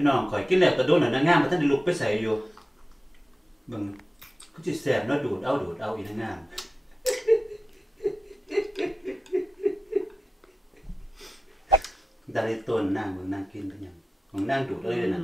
พี่น้องข่อยกินแล้วกระโดดน่ะนางงามมาท่านได้ลุกไปใส่อยู่เบิ่งก็สิแสบเนาะดูดเอาดูดเอาอีนางงามดาริต้นนางเบิ่งนางกินกันหยังของนางดูดเลยนะ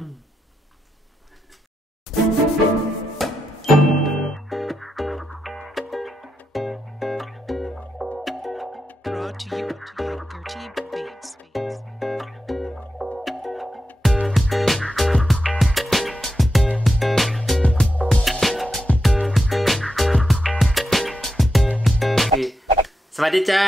สวัสดีจ้า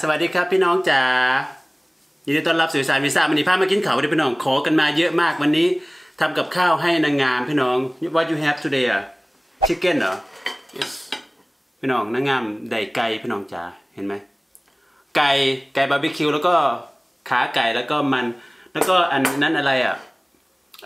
สวัสดีครับพี่น้องจ๋ายินดีต้อนรับสู่สายวีซ่าวันนี้พามากินข้าววันนี้พี่น้องขอกันมาเยอะมากวันนี้ทำกับข้าวให้นางงามพี่น้อง What you have today อะ chicken เหรอ yes พี่น้องนางงามได้ไก่พี่น้องจ๋าเห็นไหมไก่ไก่บาร์บีคิวแล้วก็ขาไก่แล้วก็มัน แล้วก็อันนั้นอะไรอะ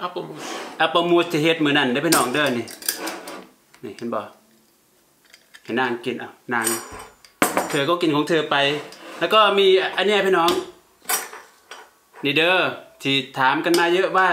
Appelmoes. appelmoes ที่เฮ็ดมื้อนั้นเด้อพี่น้องเด้อนี่นี่เห็นบ่เห็นนางกินอะนางเธอก็กินของเธอไป แล้วก็มีอันเนี้ยพี่น้องนี่เด้อที่ถามกันมาเยอะว่า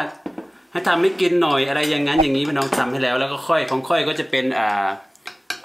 ให้ทำให้กินหน่อยอะไรอย่างนั้นอย่างนี้พี่น้องทำให้แล้ว แล้วก็ค่อยของค่อยก็จะเป็นอ่า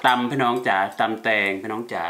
ตำพี่น้องจ๋าตำแตงพี่น้องจ๋า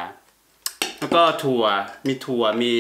แล้วก็ถั่วมีถั่วมี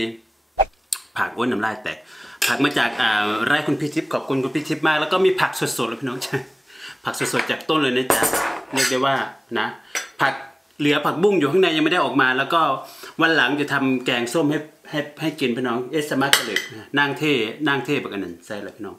ผักอ้วนน้ำลายแตกผักมาจากอ่าไร่คุณพิทิพย์ขอบคุณคุณพิทิพย์มาก แล้วก็มีผักสดๆเลยพี่น้องจ๋าผักสดๆจากต้นเลยนะจ๊ะเรียกได้ว่านะ ผัก เหลือผักบุ้งอยู่ข้างในยังไม่ได้ออกมา แล้วก็วันหลังจะทำแกงส้มให้ให้ให้กินพี่น้อง eet smakelijk นางเท่นางเท่แบบอันนั้นใส่เลยพี่น้อง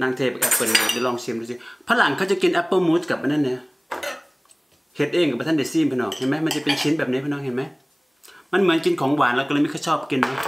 นางเทกับแอปเปิลเดี๋ยวลองชิมดูสิฝรั่งเขาจะกิน appelmoes กับอันนั้นเนี่ยเฮ็ดเองกับท่านเดซี่พี่น้องเห็นไหมมันจะเป็นชิ้นแบบนี้พี่น้องเห็นไหมมันเหมือนกินของหวานเราก็เลยไม่ค่อยชอบกินนะ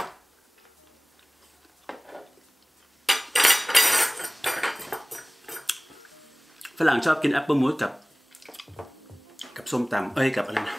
ฝรั่งชอบกินแอปเปิลมูสกับ กับส้มตำเอ้ยกับอะไรนะ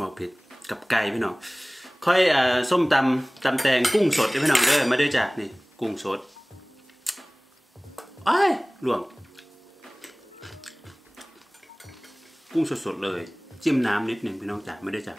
บอกผิดกับไก่พี่น้องค่อยอ่าส้มตำตำแตงกุ้งสดพี่น้องเด้อมาเด้อจ้ะนี่กุ้งสดไอ้หลวง กุ้งสดๆเลยจิ้มน้ำนิดหนึ่งพี่น้องจ๋าไม่ได้จ้ะ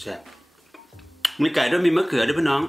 แซ่บมีไก่ด้วยมีมะเขือด้วยพี่น้อง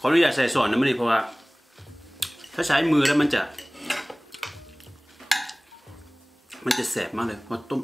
ขออนุญาตใส่ส่วนนะไม่ได้เพราะว่า ถ้าใช้มือแล้วมันจะ มันจะแสบมากเลยเพราะต้ม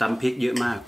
ตำพริกเยอะมาก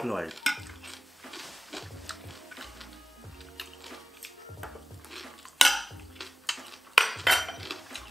อร่อย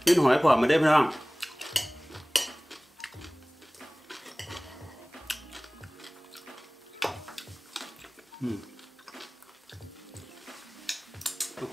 นี่หอยผอมมาได้พี่น้อง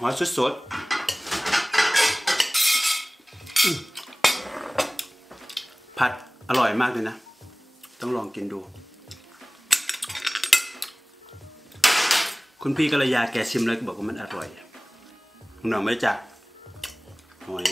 หอยสดๆผัดอร่อยมากเลยนะ ต้องลองกินดู คุณพี่กัลยาแกชิมแล้วก็บอกว่ามันอร่อยหน่องไม่จักหอย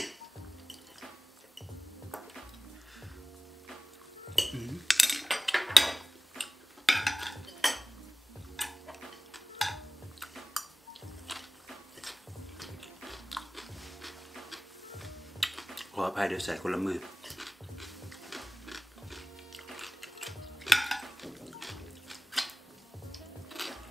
ดี๋ยวใส่คนละมือ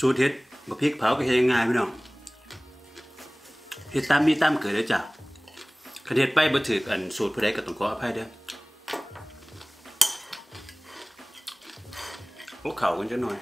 สูตรเฮ็ดบะพริกเผาก็เฮ็ดง่ายพี่น้องเฮ็ดตามมีตามเกิดเด้จ้ะคันเฮ็ดไปบ่ถูกอันสูตรผู้ใดก็ต้องขออภัยเด้อพวกเขากันจังหน่อย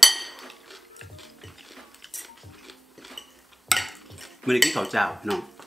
มื้อนี้กินข้าวเจ้าพี่น้อง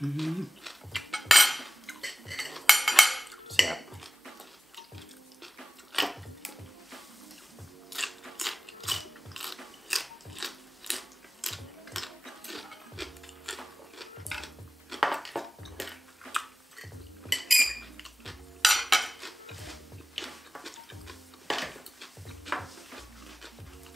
อืม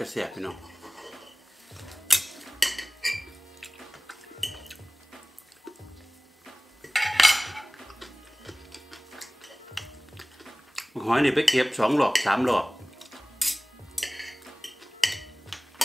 จะเสียบพี่น้องหอยนี่ไปเก็บสองหลอกสามหลอก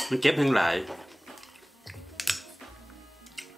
มันเก็บทั้งหลาย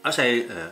เอาใส่เออ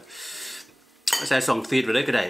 เอาใส่สองฟีดไปได้ก็ได้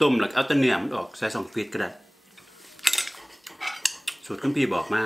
ต้มหลักเอาตะเนื้อมันออกใส่สองฟีดก็ได้ สูตรคุณพี่บอกมา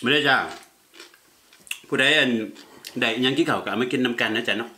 ไม่ได้จ้าผู้ใดอันใดยังที่เขาก็เอามากินน้ำกันนะจ๊ะเนาะ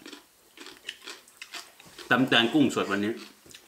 ตำแตงกุ้งสดวันนี้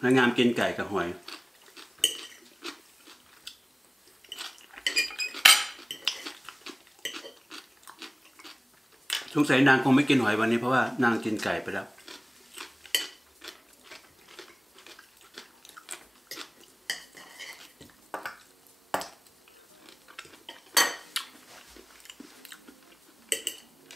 ให้งามกินไก่กับหอย สงสัยนางคงไม่กินหอยวันนี้เพราะว่านางกินไก่ไปแล้ว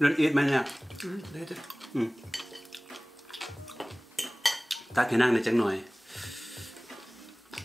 เล่นอีทไหมเนี่ยได้จ้ะตักให้นั่งในอยจังหน่อย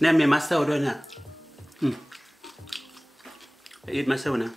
แน่มี mussel ด้วยเนี่ยอืม eat mussel นะ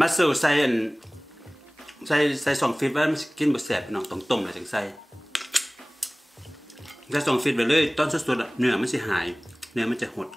mussel ใส่อันใส่ใส่ช่อง freeze ไว้มันสิกินบ่แซบพี่น้องต้องต้มเลยจังใส่ใส่ช่อง freeze ไปเลย ตอนสดๆอะเนื้อมันสิหาย เนื้อมันจะหด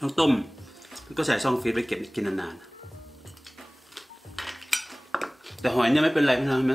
ต้องต้มแล้ว ก็ใส่ช่อง freeze ไว้เก็บกินนานๆ แต่หอยเนี่ยไม่เป็นไรพี่น้องเห็นะหม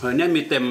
หอยเนี่ยมีเต็ม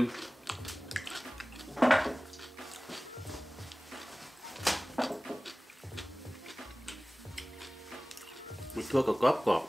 มีทั่วกับกรอบกรอบ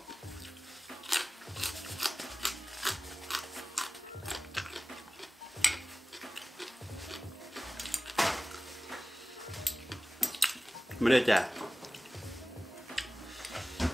ไม่ได้จ้ะ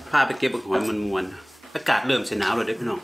พาไปเก็บบักหอยมันมวนอากาศเริ่มเสียหนาวเลยเด้อพี่น้อง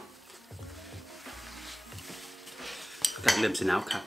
อากาศเริ่มเสียหนาวครับ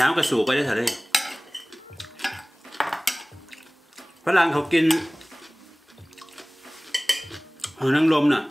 น้ำกระสูไปได้เถอะเลยฝรั่งเขากินหอยนางรมน่ะ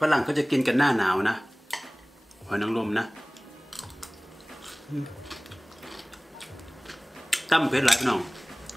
ฝรั่งเขาจะกินกันหน้าหนาวนะหอยนางรมนะ ตั้มเพชรหลายพี่น้อง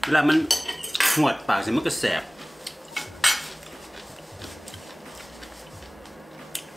เวลามันหวดปากเสร็มันก็แสบ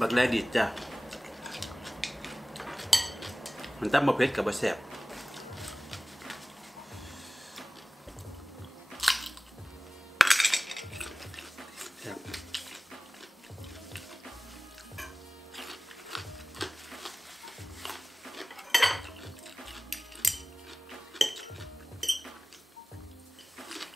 บักแรดิดจ้ะ มันตั้มบะเพ็ดกับบะแสบ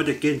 มื่อได้กิน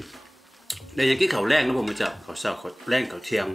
เดี๋ยวยังกี้เขาแรงนะผมมาจับเขาวเสาเขาแรงเขาเทียง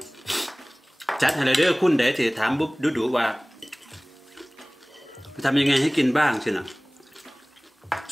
จัดให้เลยเด้อคุณเดี๋ยวที่ถามบุ๊บดูๆว่าทำยังไงให้กินบ้างสินะ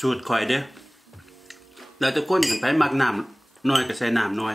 สูตรข่อยเด้อเราจะก้นกันไปมักน้ำน้อยกับใส่น้ำน้อย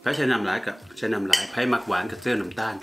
ไผ่ใช้น้ำหลายกับใช้น้ำหลายไผ่มักหวานกับเสื้อน้ำตาล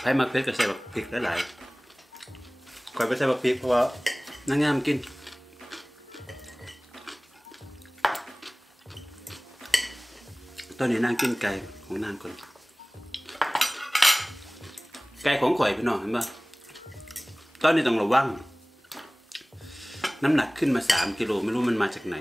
ไผ่มักเผ็ดกับใส่บักพริกหลายๆข่อยไปใส่บักพริกเพราะว่านางงามกิน ตอนนี้นางกินไก่ของนางก่อน ไก่ของข่อยพี่น้องเห็นปะตอนนี้ต้องระวัง น้ำหนักขึ้นมาสามกิโลไม่รู้มันมาจากไหน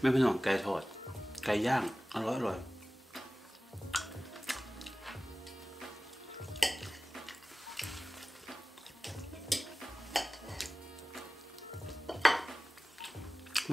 ไม่พี่น้องไก่ทอด ไก่ย่าง อร่อยอร่อย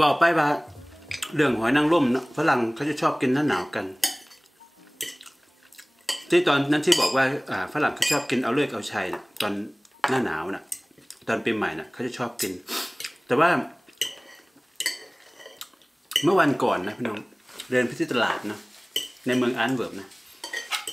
บอกไปว่าเรื่องหอยนางรมฝรั่งเขาจะชอบกินหน้าหนาวกัน ที่ตอนนั้นที่บอกว่าฝรั่งเขาชอบกินเอาเลือดเอาชัยนะตอนหน้าหนาวนะตอนปีใหม่นะเขาจะชอบกิน แต่ว่า เมื่อวันก่อนนะพี่น้องเดินไปที่ตลาดนะในเมืองอันเวิร์บนะ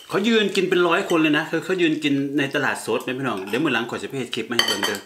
เขายืนกินเป็นร้อยคนเลยนะคือเขายืนกินในตลาดสดนะพี่น้องเดี๋ยวเมื่อหลังขอจะไปเห็นคลิปมาให้เบิ่งเด้อ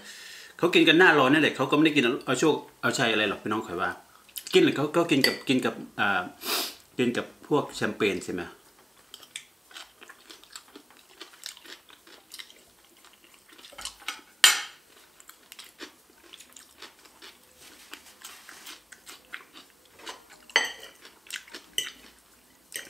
เขากินกันหน้าร้อนนี่แหละเขาก็ไม่ได้กินเอาโชคเอาชัยอะไรหรอกพี่น้องข่อยว่า กินหรือเขาก็กินกับกินกับอ่ากินกับพวกแชมเปญใช่ไหม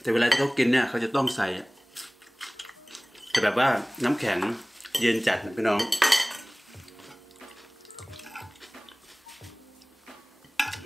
แต่เวลาที่เขากินเนี่ยเขาจะต้องใส่แต่แบบว่าน้ำแข็งเย็นจัดนะพี่น้อง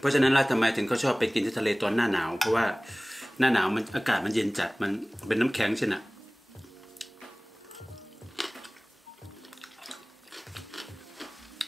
เพราะฉะนั้นเราทำไมถึงเขาชอบไปกินที่ทะเลตอนหน้าหนาว เพราะว่าหน้าหนาวมันอากาศมันเย็นจัดมันเป็นน้ำแข็งใช่ไหม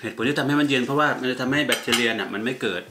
เหตุผลที่ทำให้มันเย็นเพราะว่ามันจะทำให้แบคทีเรียน่ะมันไม่เกิด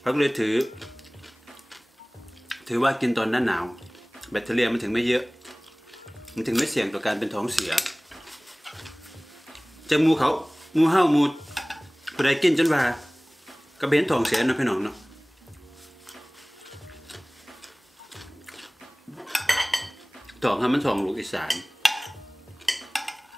เขาก็เลยถือ ถือว่ากินตอนหน้าหนาว แบคทีเรียมันถึงไม่เยอะ มันถึงไม่เสี่ยงต่อการเป็นท้องเสียจากหมูเขาหมูเห่าหมู ผู้ใดกินจนว่าก็เบนทองเสียนะพี่น้องเนาะทองให้มันทองลูกอีสาน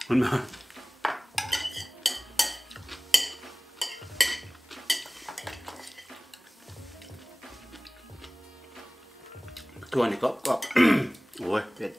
มันมาตัวนี้ก็ก็โอ้ยเผ็ด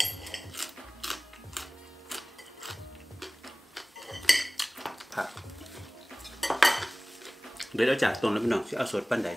ดี๋ยวเราจากตรงแล้วพี่น้องจะเอาสดปั้นใดเ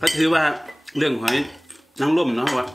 ขาถือว่าเรื่องหอยนางรมเนาะว่า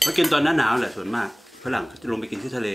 เขากินตอนหน้าหนาวแหละส่วนมากฝรั่งเขาจะลงไปกินที่ทะเล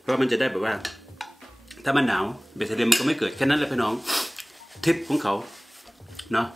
เพราะว่ามันจะได้แบบว่า ถ้ามันหนาวเบสเทเลียมมันก็ไม่เกิดแค่นั้นแหละพี่น้องทิปของเขาเนาะ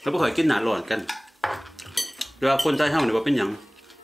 แล้วพวกข่อยกินหนาหลอนกันเวลาคนใต้เฮาเนี่ยว่าเป็นหยัง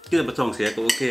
กินประทองเสียก็โอเค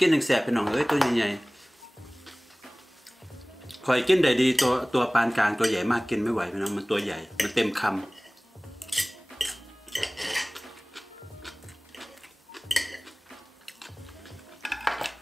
กินหนึ่งแสบเป็นหนองเอ้ยตัวใหญ่ๆข่อยกินได้ดีตัวตัวปานกลางตัวใหญ่มากกินไม่ไหวพี่น้องมันตัวใหญ่ มันเต็มคำ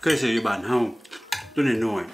เคยซื้ออยู่บ้านเฮาตัวน้อยๆ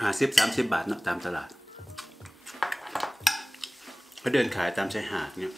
หาสิบสามสิบบาทเนาะตามตลาดเขาเดินขายตามชายหาดเนี่ย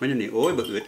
มันอยู่นี่โอ้ยเบิกอึด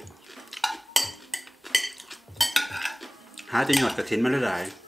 หาจะหยอดกระถินมาหลายๆ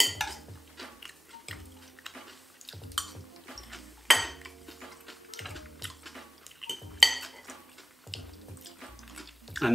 อัน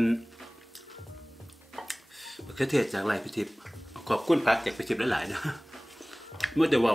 มะเขือเทศจากไรพิทิพย์ขอบคุณพักจากพิทิพย์หลายๆนะเมื่อจะว่า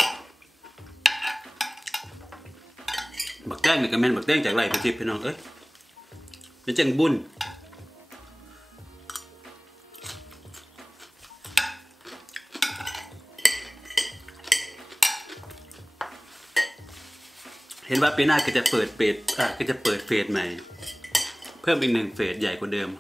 บักแต้งนี่ก็แม่นบักแต้งจากไรพิทิพย์พี่น้องเอ้ยเป็นจังบุญเห็นว่าปีหน้าก็จะเปิดเฟสอ่าก็จะเปิดเฟสใหม่ เพิ่มอีกหนึ่งเฟสใหญ่กว่าเดิม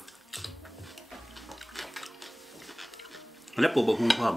และปลูกบกฮุงพร้อม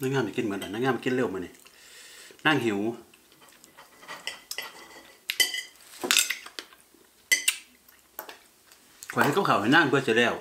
นางงามจะกินเหมือนกันนางงามไปกินเร็วมาเนี่ยนั่งหิว ขอให้เขาเขาให้นั่งเพื่อจะแล้ว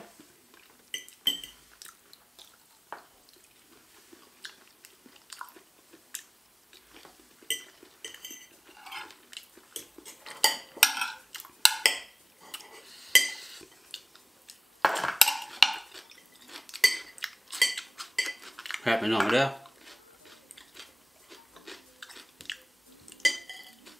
ไปหน่อยเด้อ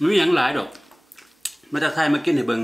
มันมีอย่างหลายดอก มาจากไทยมากินให้เบิง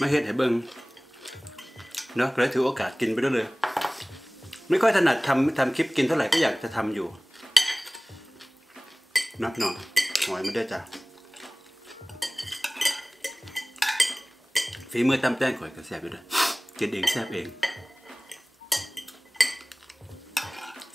มาเฮ็ดให้เบิงเนาะเลยถือโอกาสกินไปด้วยเลย ไม่ค่อยถนัดทำทำคลิปกินเท่าไหร่ก็อยากจะทำอยู่นับหน่อยหอยไม่ได้จ้ะฝีมือตำแต้งข่อยก็แซ่บอยู่ด้วยกินเองแซ่บเอง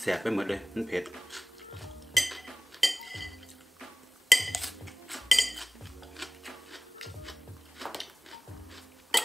แสบไปหมดเลย มันเผ็ด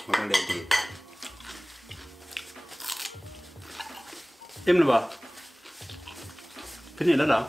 มันก็เลยดีเต็มหรือเปล่าขึ้นนี่แล้วเหรอ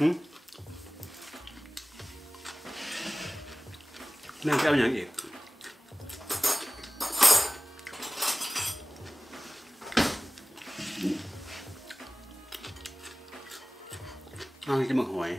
หืมแม่งจะเอาอย่างอีก อ้าวจะมึกหอย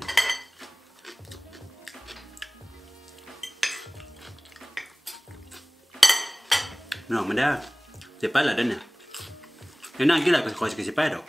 น้องมันได้เจ็บไปเหรอเด้นเนี่ยเดี๋ยวนั่งกินอะไรก็คอยจะสิไปดอก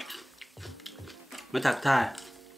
มาถักทาย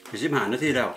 ไปสิบหานาทีแล้ว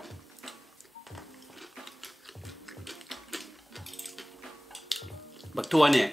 บักทัวเนี่ย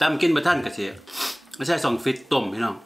ตามกินบะท่านกระเสียไม่ใช่สองฟิตต้มพี่น้อง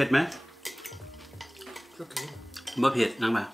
ผ็ดไหม It's okay. บ่เผ็ดนังบ่า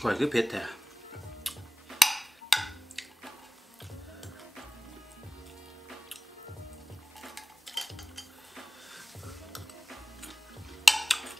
ข่อยคือเผ็ดแท้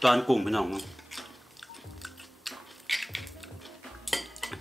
ตอนกุ้งพี่น้องมั้ง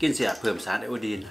กินเสียเพิ่มสารไอโอดีน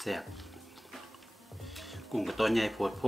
แซ่บกุ้งกับตัวใหญ่โพดโพ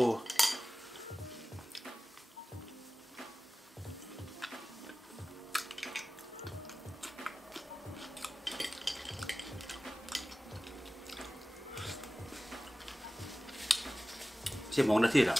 สิบโมงนาทีแล้ว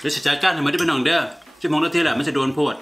เดี๋ยวจัดการให้มันได้เป็นน้องเด้อสิบโมงนาทีแล้วมันจะโดนโพด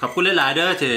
ขอบคุณหลายๆเด้อที่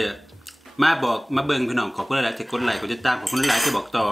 มาบอกมาเบิ่งพี่น้องขอบคุณหลายๆที่กดไลค์กดติดตามขอบคุณหลายๆที่บอกต่อ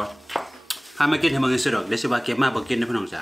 พามากินให้มึงสะดวกเดี๋ยวสิว่าเก็บมาบอกกินนะพี่น้องจ๋า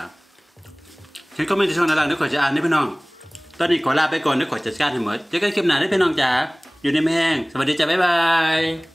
ฉันก็ไม่จะช่องนารังเดี๋ยวขอจะอ่านนะพี่น้องตอนนี้ขอลาไปก่อนเดี๋ยวขอจัดการให้หมดเจอกันคลิปหน้าได้พี่น้องจ๋าอยู่ในแม่งสวัสดีจ้าบ๊ายบาย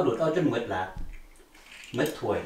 เอาดูดเอาจนหมดละหมดถ้วย